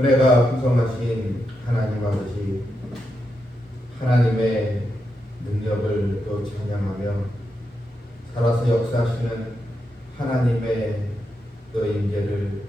은혜가 풍성하신 하나님 아버지 하나님의 능력을 또 찬양하며 살아서 역사하시는 하나님의 또 임재를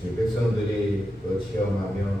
주의 백성들이 또 체험하며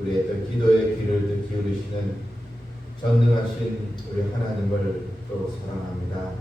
우리의 또 기도의 귀를 또 기울이시는 전능하신 우리 하나님을 또 사랑합니다.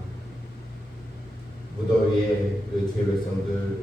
무더위에 우리 주의 백성들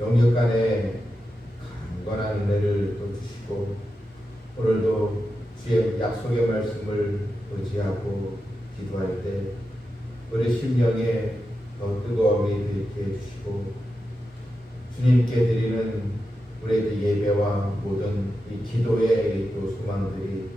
영역 간에 강 건한 은혜를 또 주시고 오늘도 주의 약속의 말씀을 의지하고 기도할 때 우리 심령에 더 뜨거움이 되게 해주시고 주님께 드리는 우리의 예배와 모든 이 기도의 또 소망들이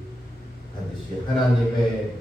반드시 하나님의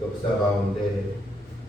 역사 가운데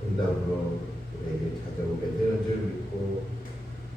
응답으로 우리에게 찾아오게 되는 줄 믿고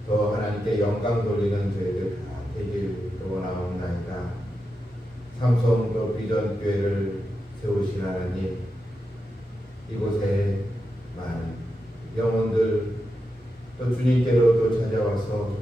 더 하나님께 영광 돌리는 저희들 다 되길 원하옵나이다. 삼성도 비전 교회를 세우신 하나님 이곳에 많은 영혼들 또 주님께로 또 찾아와서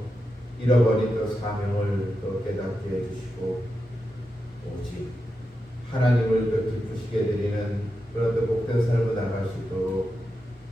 잃어버린 또 사명을 또 깨닫게 해주시고 오직 하나님을 또 기쁘시게 드리는 그런 또 복된 삶을 나갈 수 있도록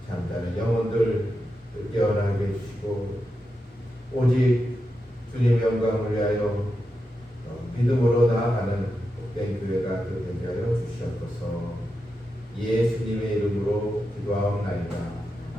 잠자는 영혼들 또 깨어나게 해주시고 오직 주님 영광을 위하여 어, 믿음으로 나아가는 복된 교회가 되게 하여 주시옵소서. 예수님의 이름으로 기도하옵나이다.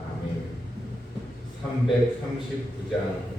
아멘. 339장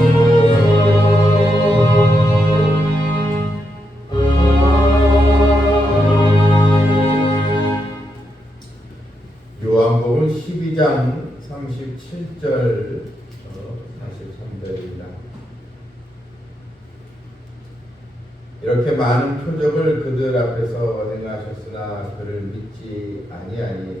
많은 표적을 그들 앞에서 행하셨으나 그를 믿지 아니하니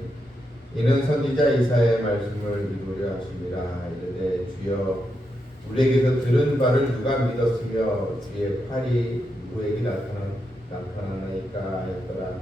이는 선지자 이사의 말씀을 이루려 하심이라 이르되 주여 우리에게서 들은 바를 누가 믿었으며 주의 팔이 누구에게 나타나, 나타나나이까 하였더라.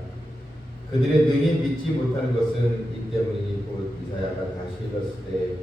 그들의 능히 믿지 못하는 것은 이 때문이니 곧 이사야 이사야가 다시 읽었을 때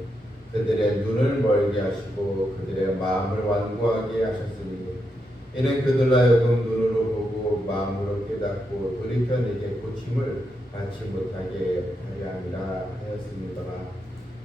그들의 눈을 멀게 하시고 그들의 마음을 완고하게 하셨으니 이는 그들 하여금 보고 마음으로 깨닫고 돌이켜 내게 고침을 받지 못하게 하려 함이라 하였습니다만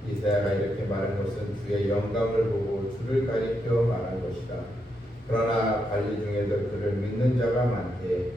이사야가 이렇게 말한 것은 주의 영감을 보고 주를 가리켜 말한 것이다. 그러나 관리 중에도 그를 믿는 자가 많되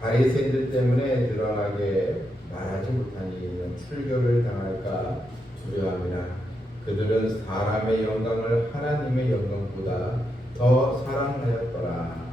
바리새인들 때문에 드러나게 말하지 못하니 출교를 당할까 두려워함이라. 그들은 사람의 영광을 하나님의 영광보다 더 사랑하였더라.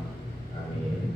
아멘.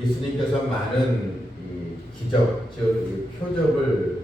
예수님께서 많은 이 기적, 즉이 표적을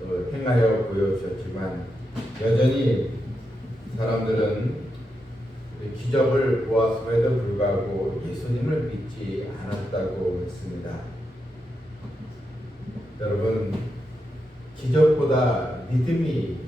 또 행하여 보여주셨지만 여전히 사람들은 이 기적을 보았음에도 불구하고 예수님을 믿지 않았다고 했습니다. 여러분 기적보다 믿음이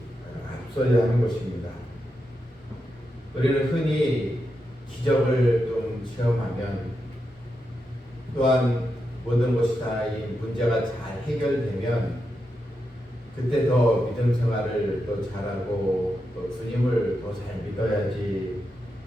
앞서야 하는 것입니다. 우리는 흔히 기적을 좀 체험하면 또한 모든 것이 다 이 문제가 잘 해결되면 그때 더 믿음 생활을 또 잘하고 또 주님을 더 잘 믿어야지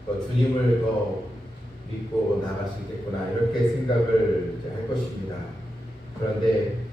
또 주님을 더 믿고 나갈 수 있겠구나 이렇게 생각을 할 것입니다. 그런데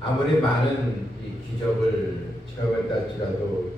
아무리 많은 이 기적을 체험했다 할지라도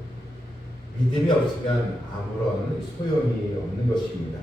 믿음이 없으면 아무런 소용이 없는 것입니다.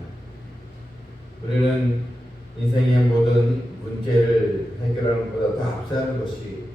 우리는 인생의 모든 문제를 해결하는 것보다 더 앞서는 것이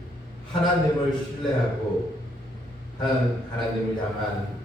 하나님을 신뢰하고 한 하나님을 향한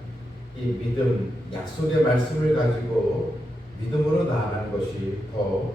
이 믿음, 약속의 말씀을 가지고 믿음으로 나아가는 것이 더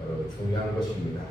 어, 중요한 것입니다.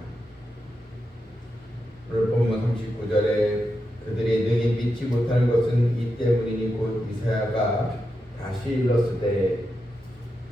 오늘 본문 39절에 그들이 능히 믿지 못하는 것은 이 때문이니 곧 이사야가 다시 일렀을 때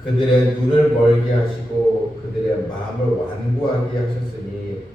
그들의 눈을 멀게 하시고 그들의 마음을 완고하게 하셨으니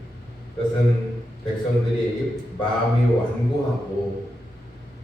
그것은 백성들이 마음이 완고하고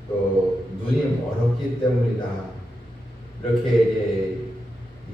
또 눈이 멀었기 때문이다. 이렇게 이제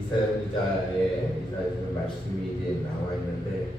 이사야 기자의 이사야서 말씀이 이제 나와 있는데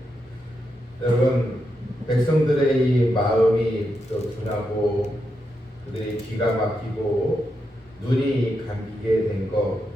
여러분 백성들의 이 마음이 또 둔하고 그들의 귀가 막히고 눈이 감기게 된것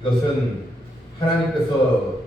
이것은 하나님께서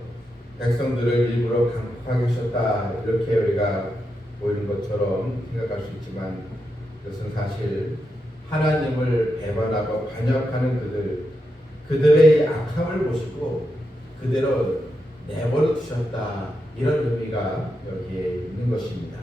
백성들을 일부러 강팍하게 하셨다 이렇게 우리가 보이는 것처럼 생각할 수 있지만 그것은 사실 하나님을 배반하고 반역하는 그들 그들의 악함을 보시고 그대로 내버려 두셨다 이런 의미가 여기에 있는 것입니다.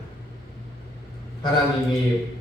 하나님이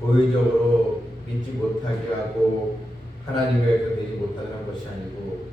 고의적으로 믿지 못하게 하고 하나님의 그되지 못하게 한 것이 아니고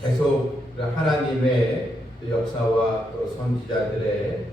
계속 하나님의 역사와 또 선지자들의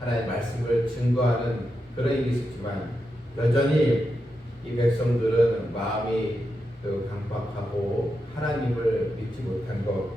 하나님의 말씀을 증거하는 그런 일이 있었지만 여전히 이 백성들은 마음이 그 강박하고 하나님을 믿지 못한 것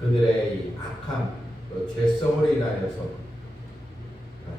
그들의 이 악함 또 죄성으로 인하여서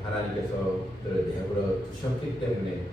하나님께서 그들을 내버려 두셨기 때문에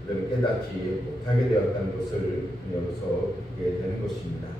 그들은 깨닫지 못하게 되었다는 것을 여기서 보게 되는 것입니다.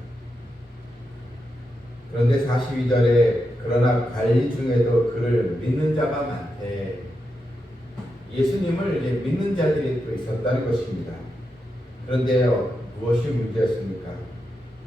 그런데 42절에 그러나 관리 중에도 그를 믿는 자가 많대 예수님을 이제 믿는 자들이 또 있었다는 것입니다. 그런데 무엇이 문제였습니까?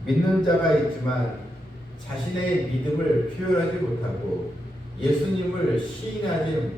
믿는 자가 있지만 자신의 믿음을 표현하지 못하고 예수님을 시인하지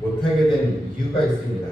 못하게 된 이유가 있습니다.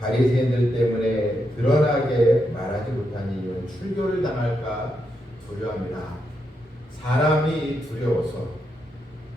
바리새인들 때문에 드러나게 말하지 못하니 이는 출교를 당할까 두려워합니다. 사람이 두려워서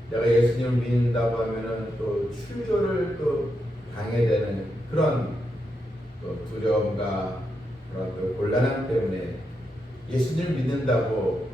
내가 예수님을 믿는다고 하면은 또 출교를 또 당해야 되는 그런 또 두려움과 그런 또 곤란함 때문에 예수님을 믿는다고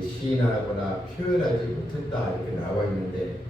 시인하거나 표현하지 못했다 이렇게 나와 있는데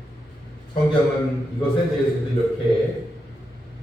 성경은 이것에 대해서도 이렇게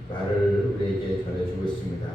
말을 우리에게 전해주고 있습니다.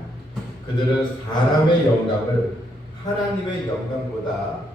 그들은 사람의 영광을 하나님의 영광보다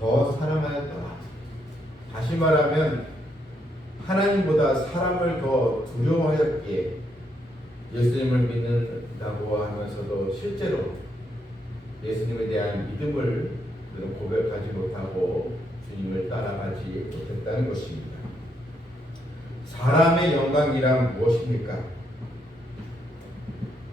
더 사랑하였다. 다시 말하면 하나님보다 사람을 더 두려워하였기에 예수님을 믿는다고 하면서도 실제로 예수님에 대한 믿음을 고백하지 못하고 주님을 따라가지 못했다는 것입니다. 사람의 영광이란 무엇입니까?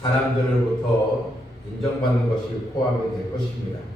사람들로부터 인정받는 것이 포함이 될 것입니다.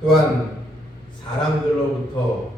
또한 사람들로부터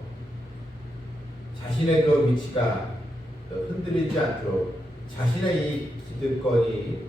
자신의 그 위치가 흔들리지 않도록 자신의 이 기득권이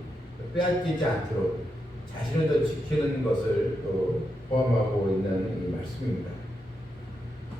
빼앗기지 않도록 자신을 더 지키는 것을 또 포함하고 있는 이 말씀입니다.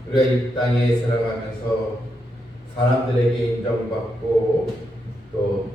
우리가 이 땅에 살아가면서 사람들에게 인정받고 또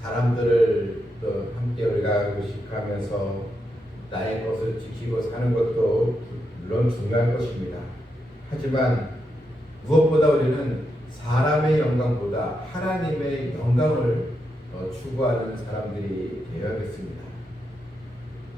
사람들을 또 함께 우리가 의식하면서 나의 것을 지키고 사는 것도 물론 중요한 것입니다. 하지만 무엇보다 우리는 사람의 영광보다 하나님의 영광을 어, 추구하는 사람들이 되어야겠습니다.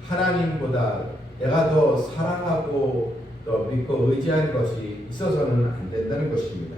하나님보다 내가 더 사랑하고 더 믿고 의지하는 것이 있어서는 안 된다는 것입니다.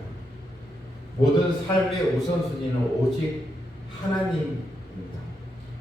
모든 삶의 우선순위는 오직 하나님입니다.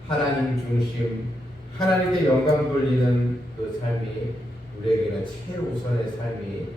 하나님 중심, 하나님께 영광 돌리는 그 삶이 우리에게는 최우선의 삶이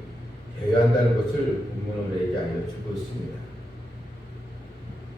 되어야 한다는 것을 본문은 우리에게 알려주고 있습니다.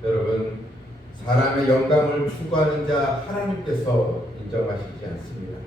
여러분, 사람의 영광을 추구하는 자 하나님께서 인정하시지 않습니다.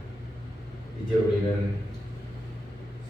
이제 우리는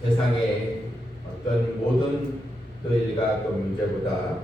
세상의 어떤 모든 그 일과 그 문제보다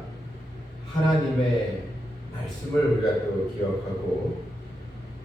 하나님의 말씀을 우리가 또 기억하고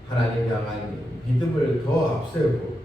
하나님 향한 믿음을 더 앞세우고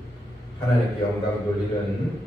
하나님께 영광 돌리는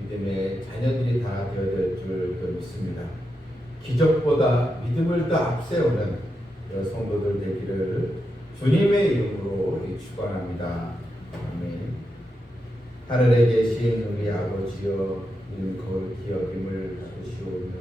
믿음의 자녀들이 다 되어야 될 줄 믿습니다. 기적보다 믿음을 더 앞세우는 성도들 되기를 주님의 이름으로 축원합니다. 아멘. 하늘에 계신 우리 아버지여 이는 거울 기억임을 받으시오며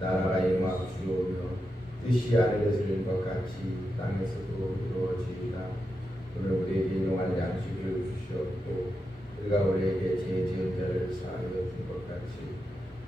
나라가 임하시오며 뜻이 하늘에서 이룬 것 같이 땅에서도 이루어지리라 오늘 우리에게 일용할 양식을 주시옵고 우리가 우리에게 죄 지은 자를 사하여 준 것 같이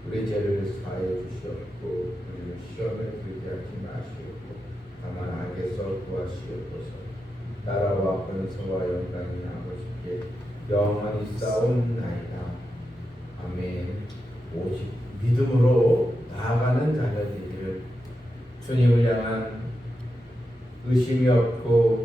우리 죄를 사하여 주시옵고 우리를 시험에 들게 하지 마시옵고 다만 악에서 구하시옵소서. 나라와 권세와 영광이 아버지께 영원히 싸움나이다. 아멘. 오직 믿음으로 나아가는 자녀들을 주님을 향한 의심이 없고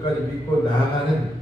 끝까지 믿고 나아가는